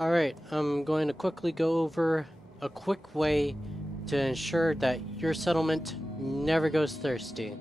Alright, I'm going to quickly go over a quick way to ensure that your settlement never goes thirsty.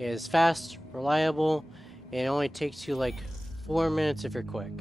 It is fast, reliable, and it only takes you like 4 minutes if you're quick.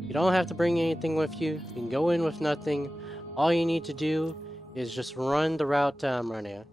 You don't have to bring anything with you, you can go in with nothing. All you need to do is just run the route I'm running.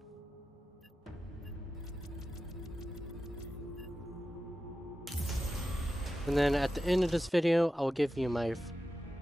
And then at the end of this video, I will give you my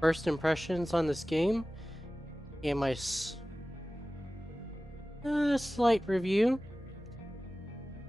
first impressions on this game and my uh, slight review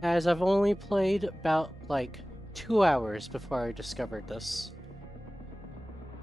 as I've only played about like two hours before I discovered this.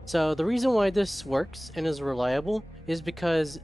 So the reason why this works and is reliable is because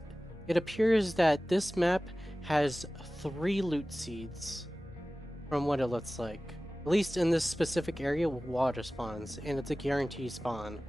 it appears that this map has three loot seeds from what it looks like. At least in this specific area with water spawns, and it's a guaranteed spawn.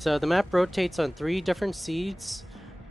So the map rotates on three different seeds.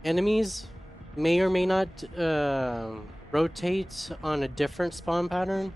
Enemies may or may not uh, rotate on a different spawn pattern,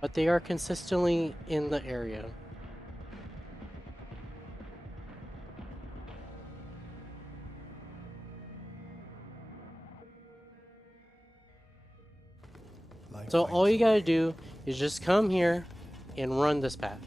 but they are consistently in the area. So all you gotta do is just come here and run this path.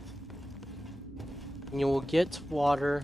And you will get water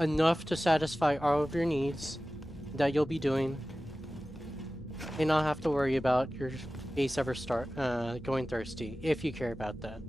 enough to satisfy all of your needs that you'll be doing and not have to worry about your base ever start uh, going thirsty if you care about that.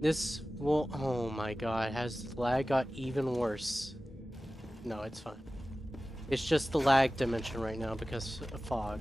This will oh my god has lag got even worse. No it's fine. It's just the lag dimension right now because of fog.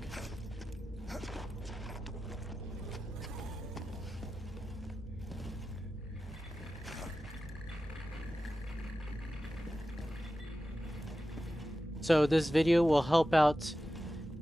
So this video will help out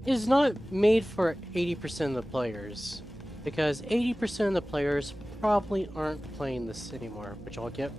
is not made for 80% of the players because 80% of the players probably aren't playing this anymore, which I'll get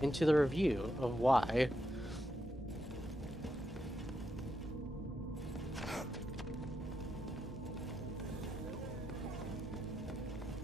into the review of why.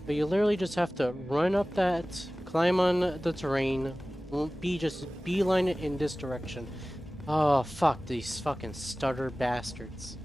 But you literally just have to run up that, climb on the terrain, be just beeline it in this direction. Oh, fuck these fucking stutter bastards.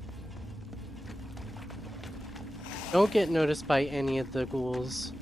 Don't get noticed by any of the ghouls.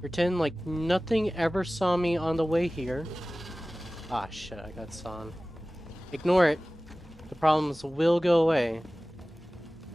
Pretend like nothing ever saw me on the way here. Ah shit, I got sawn. Ignore it. Problems will go away.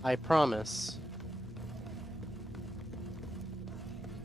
I promise.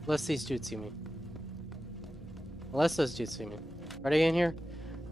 Unless these dudes see me. Unless those dudes see me. Are they in here?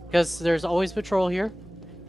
Because there's always patrol here.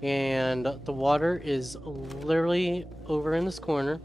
And the water is literally over in this corner.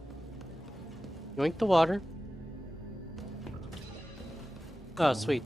Yoink the water. Oh, sweet.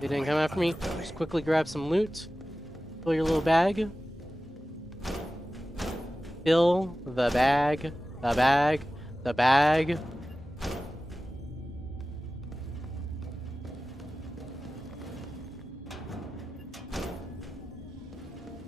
They didn't come after me. Just quickly grab some loot. Fill your little bag. Fill the bag, the bag, the bag.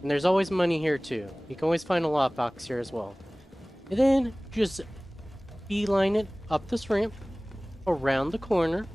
And there's always money here too. You can always find a lockbox here as well. And then just beeline it up this ramp, around the corner.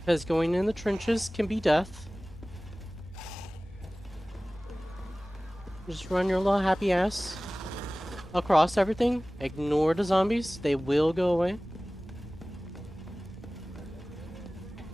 Because going in the trenches can be death. Just run your little happy ass across everything. Ignore the zombies. They will go away.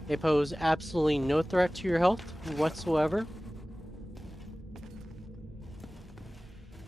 They pose absolutely no threat to your health whatsoever.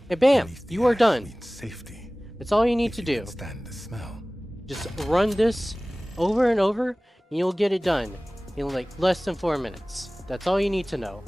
Hey, bam! You are done. Safety. That's all you need to do. Stand the smell. Just run this over and over, and you'll get it done in like less than four minutes. That's all you need to know.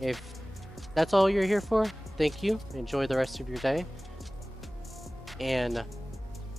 If that's all you're here for, thank you. Enjoy the rest of your day. And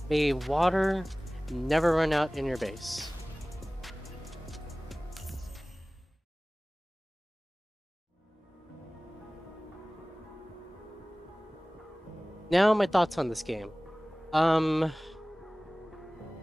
may water never run out in your base. Now my thoughts on this game. Um,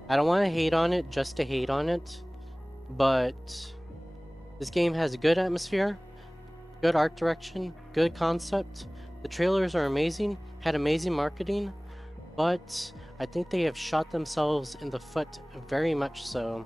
I don't want to hate on it just to hate on it, but this game has a good atmosphere. Good art direction, good concept. The trailers are amazing, had amazing marketing, but I think they have shot themselves in the foot very much so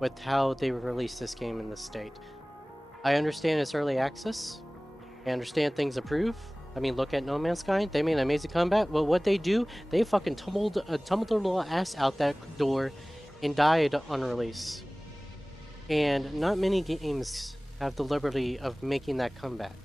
with how they released this game in the state. I understand it's early access. I understand things approve. I mean, look at No Man's Sky. They made amazing combat. Well, what they do, they fucking tumbled, uh, tumbled their little ass out that door and died on release. And not many games have the liberty of making that comeback.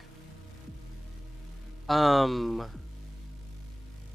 Um,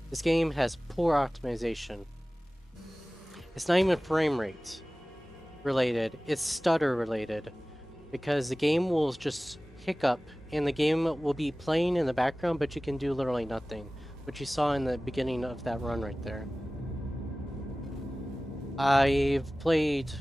this game has poor optimization. It's not even frame rate related, it's stutter related. Because the game will just hiccup and the game will be playing in the background, but you can do literally nothing. Which you saw in the beginning of that run right there. I've played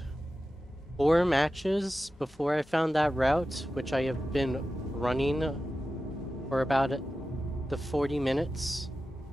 four matches before I found that route, which I have been running for about the 40 minutes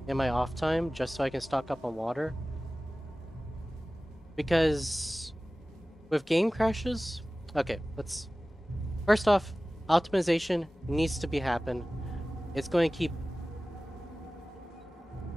in my off time, just so I can stock up on water. Because with game crashes, okay, let's first off, optimization needs to be happen. It's going to keep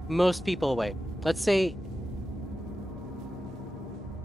most people away. Let's say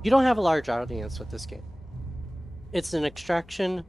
you don't have a large audience with this game. It's an extraction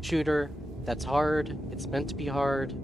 shooter that's hard. It's meant to be hard.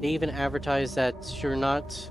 They even advertise that you're not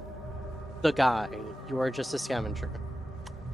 the guy. You are just a scavenger.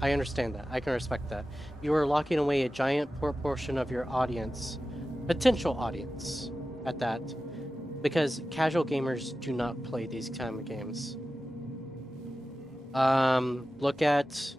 I understand that. I can respect that. You are locking away a giant proportion of your audience potential audience at that because casual gamers do not play these kind of games. Um, look at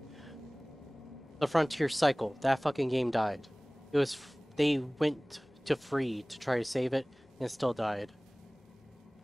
the Frontier Cycle. That fucking game died. It was they went to free to try to save it and still died.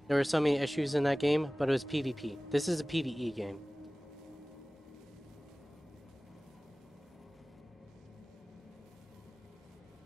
There were so many issues in that game, but it was PvP. This is a PvE game.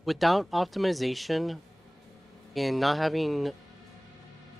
without optimization and not having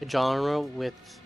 a genre with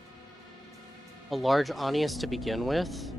a large audience to begin with,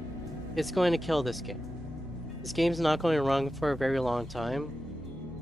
it's going to kill this game. This game's not going to run for a very long time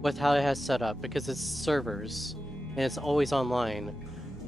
with how it has set up because it's servers and it's always online.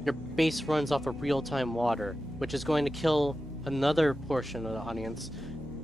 Your base runs off of real-time water, which is going to kill another portion of the audience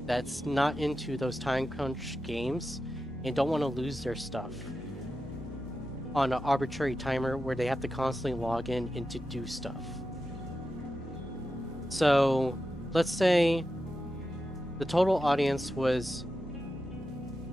that's not into those time crunch games and don't want to lose their stuff on an arbitrary timer where they have to constantly log in and to do stuff. So let's say the total audience was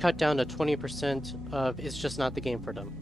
cut down to 20% of it's just not the game for them.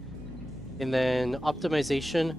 And then optimization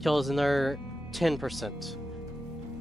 kills another 10%.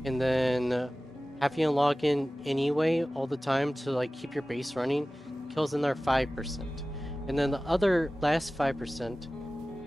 And then having to log in anyway all the time to like keep your base running kills another 5%. And then the other last 5%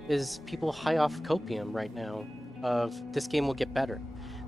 is people high off copium right now of this game will get better.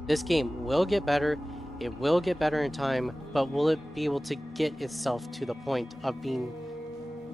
This game will get better, it will get better in time, but will it be able to get itself to the point of being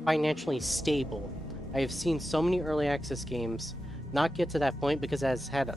financially stable? I have seen so many early access games not get to that point because it has had a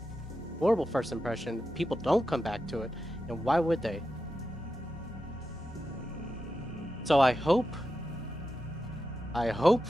horrible first impression. People don't come back to it, and why would they? So I hope, I hope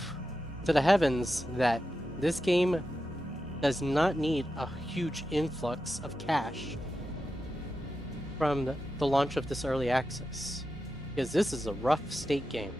to the heavens that this game does not need a huge influx of cash from the launch of this early access, because this is a rough state game.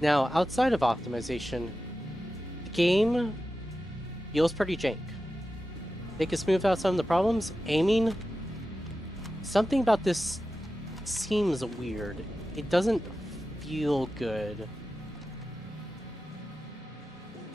Now, outside of optimization, the game feels pretty jank. They can smooth out some of the problems. Aiming, something about this seems weird. It doesn't feel good.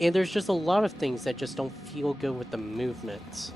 And there's just a lot of things that just don't feel good with the movement.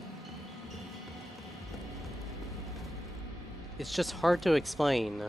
It's just hard to explain.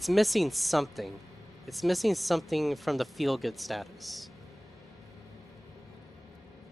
It's missing something. It's missing something from the feel-good status.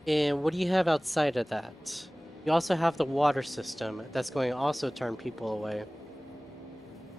And what do you have outside of that? You also have the water system that's going to also turn people away.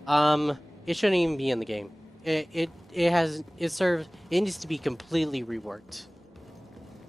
Um, it shouldn't even be in the game it, it it has it serves it needs to be completely reworked.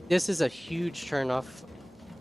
This is a huge turnoff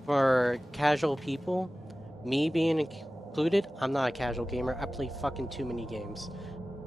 for casual people. Me being included, I'm not a casual gamer. I play fucking too many games.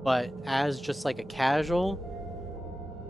But as just like a casual,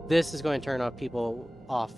this is going to turn off people off.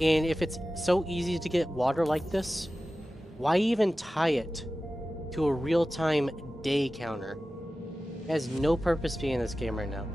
And if it's so easy to get water like this, why even tie it to a real-time day counter? It has no purpose being in this game right now.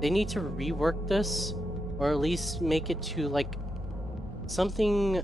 They need to rework this, or at least make it to like something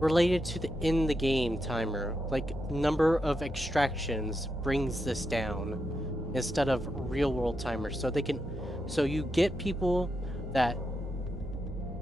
related to the in the game timer. Like number of extractions brings this down instead of real world timers. So they can so you get people that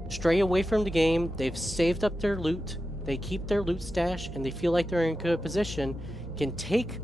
stray away from the game, they've saved up their loot, they keep their loot stash and they feel like they're in a good position, can take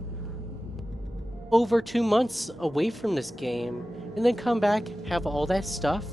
over 2 months away from this game and then come back, have all that stuff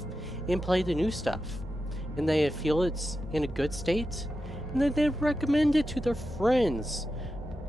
and play the new stuff. And they feel it's in a good state and they recommend it to their friends.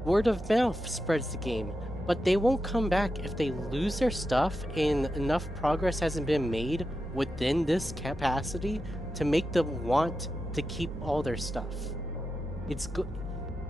Word of mouth spreads the game, but they won't come back if they lose their stuff and enough progress hasn't been made within this capacity to make them want to keep all their stuff. It's good.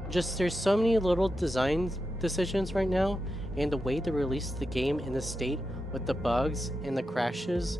Just there's so many little design decisions right now, and the way they release the game in the state with the bugs and the crashes,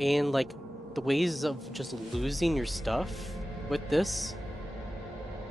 and like the ways of just losing your stuff with this,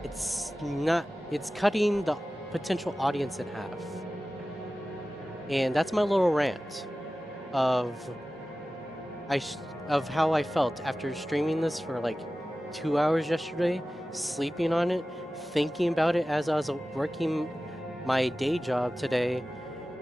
it's not, it's cutting the potential audience in half. And that's my little rant of I of how I felt after streaming this for like two hours yesterday, sleeping on it, thinking about it as I was uh, working my day job today,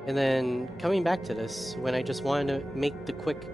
and then coming back to this when I just wanted to make the quick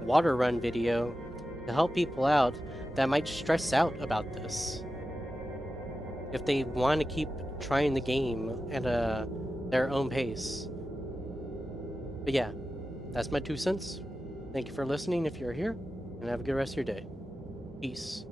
water run video to help people out that might stress out about this. If they want to keep trying the game at a, their own pace. But yeah, that's my two cents. Thank you for listening if you're here, and have a good rest of your day. Peace.